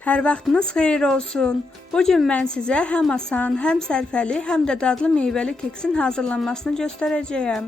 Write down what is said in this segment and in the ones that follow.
Hər vaxtınız xeyir olsun. Bu gün mən sizə həm asan, həm sərfəli, həm də dadlı meyvəli keksin hazırlanmasını göstərəcəyəm.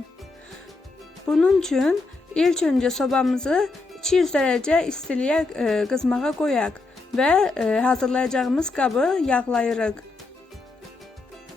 Bunun üçün ilk öncə sobamızı 200 dərəcə istiliyə e, qızmağa qoyaq və e, hazırlayacağımız qabı yağlayırıq.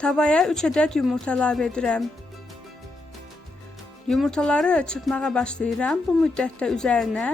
Tavaya 3 ədəd yumurta əlavə edirəm. Yumurtaları çırpmağa başlayıram. Bu müddətdə üzərinə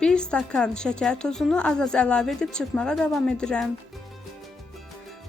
1 stakan şəkər tozunu az-az əlavə edib çırpmağa davam edirəm.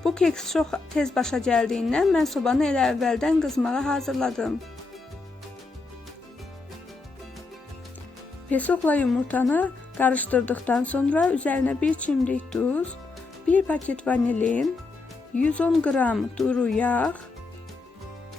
Bu keks çox tez başa gəldiyindən mən sobanı elə əvvəldən qızmağa hazırladım. Pesoqla yumurtanı qarışdırdıqdan sonra üzərinə 1 çimdik duz, 1 paket vanilin, 110 qram duru yağ,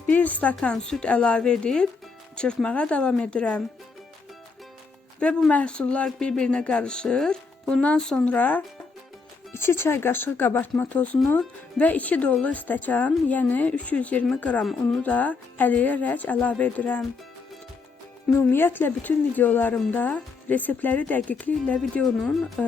1 stakan süd əlavə edib çırpmağa davam edirəm. Və bu məhsullar bir-birinə qarışır. Bundan sonra 2 çay qaşığı qabartma tozunu və 2 dolu stəkan, yəni 320 qram unu da ələyərək əlavə edirəm. Ümumiyyətlə bütün videolarımda reseptləri dəqiqliklə videonun ə,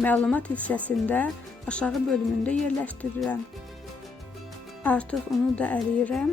məlumat hissəsində aşağı bölümündə yerləşdirirəm. Artıq unu da ələyirəm.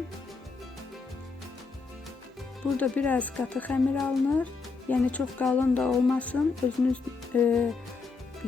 Burada biraz qatı xəmir alınır. Yəni çox qalın da olmasın. Özünüz e,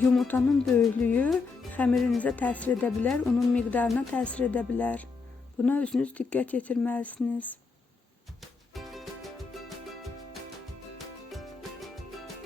yumurtanın böyüklüyü xəmirinizə təsir edə bilər, unun miqdarına təsir edə bilər. Buna özünüz diqqət yetirməlisiniz.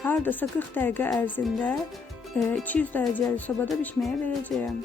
Hardasa 40 dəqiqə ərzində e, 200 dərəcəli sobada bişməyə verəcəyəm.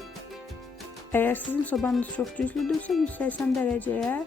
Əgər sizin sobanız çox güclüdürsə 180 dərəcəyə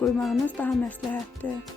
qoymağınız daha məsləhətdir.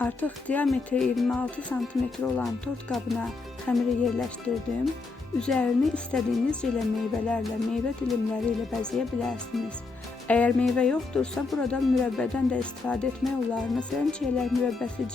Artıq diametri 26 sm olan tort qabına xəmiri yerləşdirdim. Üzərini istədiyiniz jilə meyvələrlə, meyvə dilimləri ilə bəzəyə bilərsiniz. Əgər meyvə yoxdursa, burada mürəbbədən də istifadə etmək olar. Məsələn, çiyələk mürəbbəsi,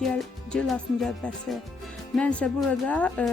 cilas mürəbbəsi. Mən isə burada ə,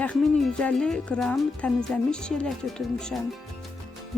təxmini 150 qram təmizlənmiş çiyələk götürmüşəm.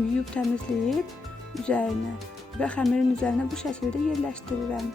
Yuyub təmizləyib üzərinə və xəmirin üzərinə bu şəkildə yerləşdirirəm.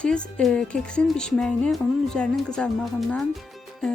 Siz e, keksin bişməyini onun üzərinin qızarmağından e,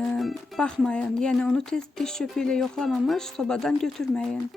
baxmayın. Yəni onu tez diş çöpü ilə yoxlamamış sobadan götürməyin.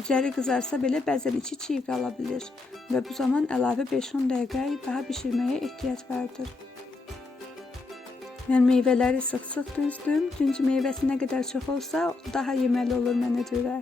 Üzəri qızarsa belə bəzən içi çiy qala bilər və bu zaman əlavə 5-10 dəqiqə daha bişirməyə ehtiyac vardır. Mən meyvələri sıx-sıx düzdüm, çünki meyvəsi nə qədər çox olsa, daha yeməli olur mənə görə.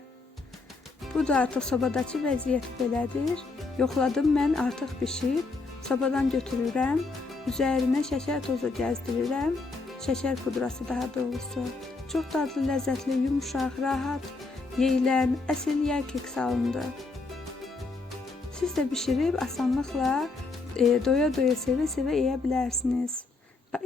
Bu da artıq sobadakı vəziyyət belədir. Yoxladım mən artıq bişib. Sobadan götürürəm. Üzərinə şəkər tozu gəzdirirəm. Şəkər pudrası daha doğrusu. Çox dadlı, ləzzətli, yumşaq, rahat yeyilən əsl yağ keks alındı. Siz də bişirib asanlıqla e, doya-doya sevə-sevə yeyə bilərsiniz.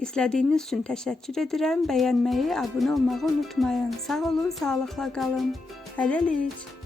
İzlədiyiniz üçün təşəkkür edirəm. Bəyənməyi, abunə olmağı unutmayın. Sağ olun, sağlıqla qalın. Hələlik.